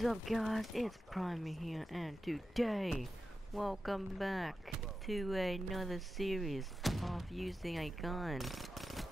What's up guys, it's Prime here and today, welcome back to another series of using a gun.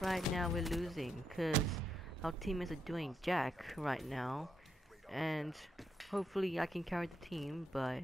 Right now we're losing because our teammates are doing jack right now and hopefully I can carry the team but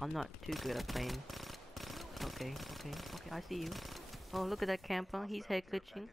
I'm not too good at playing. Okay, okay, okay, I see you. Oh look at that camper, he's head glitching.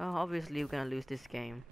Oh, obviously we're gonna lose this game.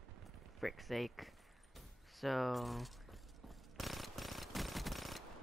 Frick's sake. So...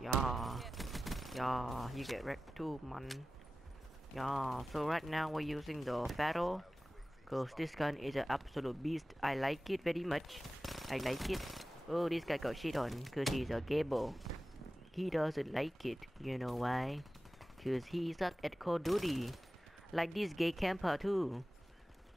Yeah. Yeah, you get wrecked too, man. Yeah, so right now we're using the Pharo. Cause this gun is an absolute beast. I like it very much. I like it. Oh, this guy got shit on cause he's a gable. He doesn't like it. You know why? Cause he sucked at Call Duty. Like this gay camper too.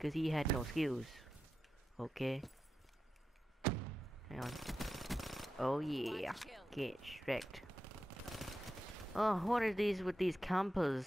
Cause he had no skills. Okay. Hang on. Oh yeah. Get shreked. Oh, what are these with these campers?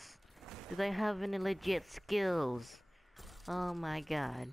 Do they have any legit skills? Oh my god.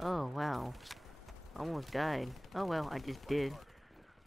Oh wow. Almost died. Oh well, I just did.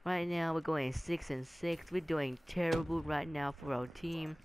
Right now we're going 6 and 6. We're doing terrible right now for our team.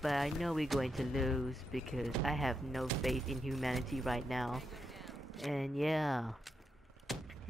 But I know we're going to lose because I have no faith in humanity right now. And yeah.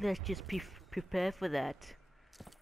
Let's just pre prepare for that.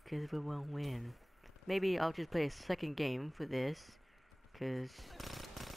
Because we won't win. Maybe I'll just play a second game for this. Cause...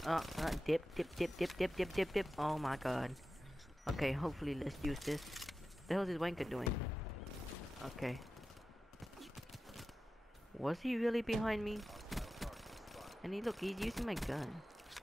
Uh, uh, dip, dip, dip, dip, dip, dip, dip, dip. Oh my god. Okay, hopefully let's use this. The hell is Wanker doing? Okay. Was he really behind me? And he look, he's using my gun.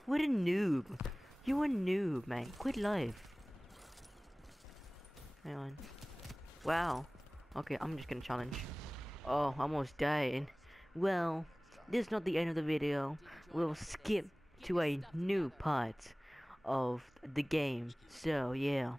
What a noob. You a noob, man. Quit life. Hang on. Wow. Okay, I'm just gonna challenge. Oh, almost died. Well, this is not the end of the video. We'll skip to a new part of the game. So, yeah.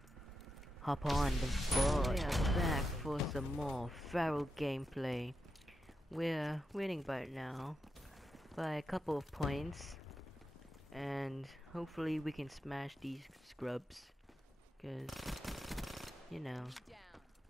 Hop on the boat. Yeah, back for some more Pharo gameplay. We're winning right now by a couple of points. And hopefully we can smash these scrubs. Because, you know,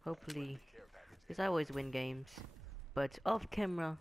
hopefully, because I always win games. But off camera,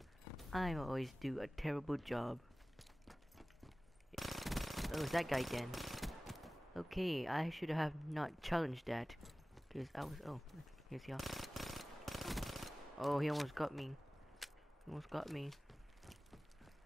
I always do a terrible job. Oh, is that guy again? Okay, I should have not challenged that. Because I was... Oh, here's y'all. Oh, he almost got me. He almost got me.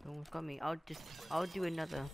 He almost got me. I'll just... I'll do another...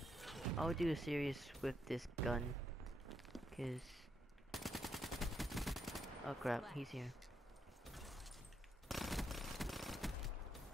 I'll do a series with this gun. Because... Oh crap, he's here.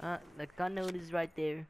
Uh, the gun node is right there.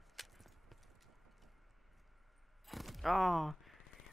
Oh,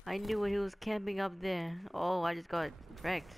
I knew he was camping up there. Oh, I just got wrecked.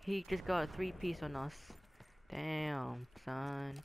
He just got a three piece on us. Damn, son.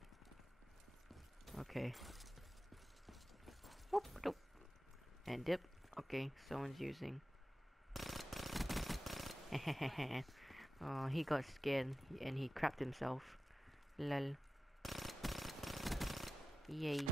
Okay. Whoop, doop. And dip. Okay, someone's using. oh, he got scared and he crapped himself. Lol. Yay.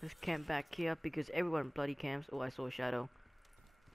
Let's camp back here because everyone bloody camps. Oh, I saw a shadow.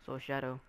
Saw a shadow.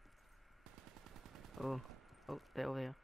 Oh. Oh, they're over here.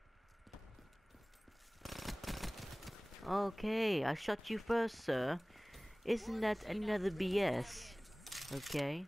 Okay, I shot you first, sir. Isn't that another BS? Okay.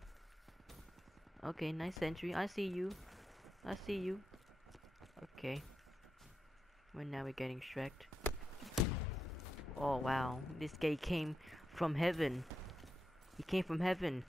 Okay, nice entry. I see you. I see you. Okay. Well, now we're getting shreked. Oh wow, this guy came from heaven. He came from heaven.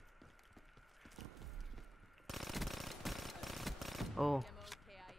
Oh,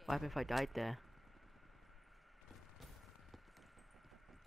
what happened if I died there?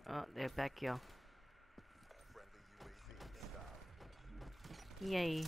Oh, they're back here. Yay.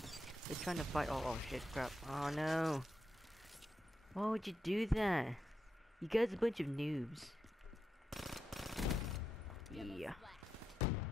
They're trying to fight. Oh, oh shit, crap. Oh no. Why would you do that? You guys are a bunch of noobs. Yeah.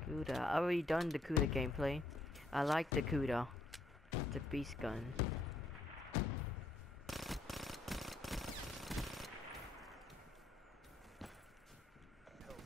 Kuda. I already done the Kuda gameplay. I like the Kuda. The beast gun.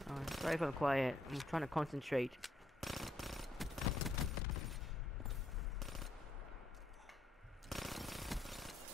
Oh, sorry if I'm quiet. I'm trying to concentrate.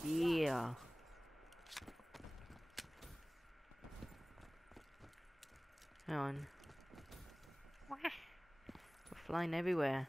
Yeah. Hang on. We're flying everywhere.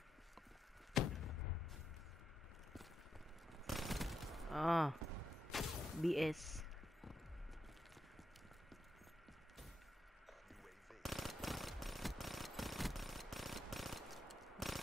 Ah. BS.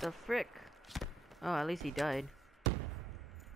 the frick? Oh, at least he died.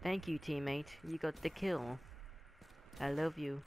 Thank you, teammate. You got the kill. I love you.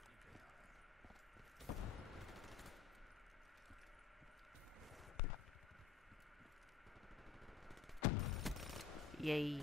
Yay.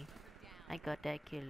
I got that kill.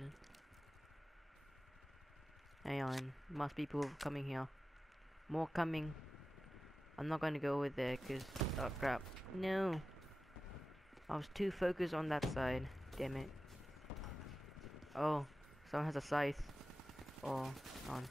Hang on. Must be people coming here. More coming. I'm not gonna go over there cause... Oh crap. No. I was too focused on that side. Damn it. Oh, someone has a scythe. Oh, on.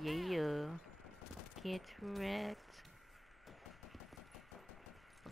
Yeah. Get wrecked.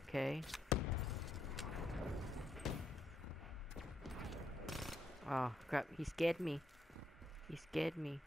Okay. Oh, crap. He scared me. He scared me.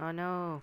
Oh no.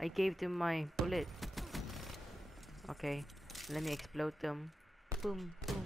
I gave them my bullet. Okay. Let me explode them. Boom, boom.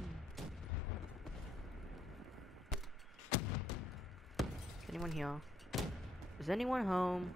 Is anyone here? Is anyone home?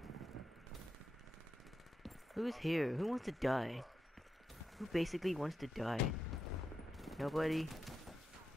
Who's here? Who wants to die? Who basically wants to die? Nobody?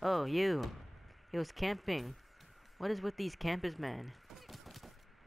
Oh, you! He was camping. What is with these campers, man?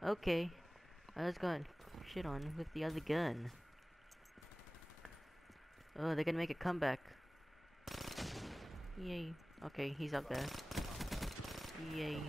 Okay. I just got shit on with the other gun. Oh, they're gonna make a comeback. Yay. Okay, he's up there. Yay.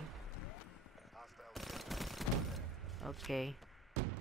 Okay.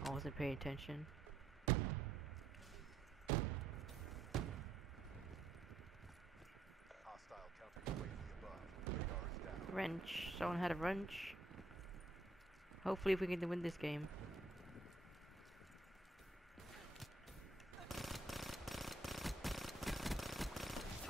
I wasn't paying attention. Wrench. Someone had a wrench. Hopefully we can win this game.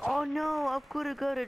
Oh no, I could have got a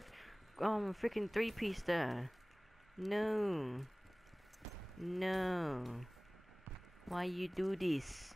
um freaking three piece there. No. No. Why you do this?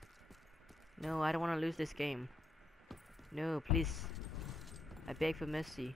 No, I don't want to lose this game. No, please. I beg for mercy.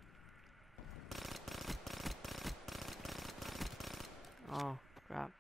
Oh, crap.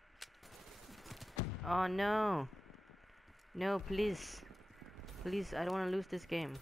Oh no. No, please. Please, I don't want to lose this game.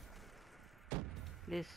Please.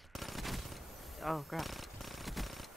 Oh crap.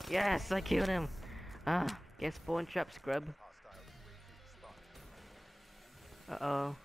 Yes, I killed him. Ah, get spawn trap scrub. Uh oh.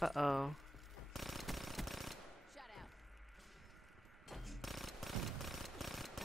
Uh oh.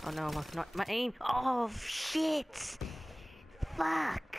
Oh no, my, not my aim. Oh shit! Fuck!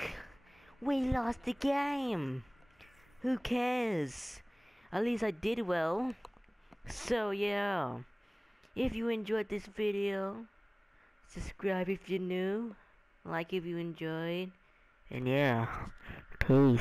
We lost the game. Who cares? At least I did well. So yeah. If you enjoyed this video, subscribe if you're new, like if you enjoyed, and yeah, peace.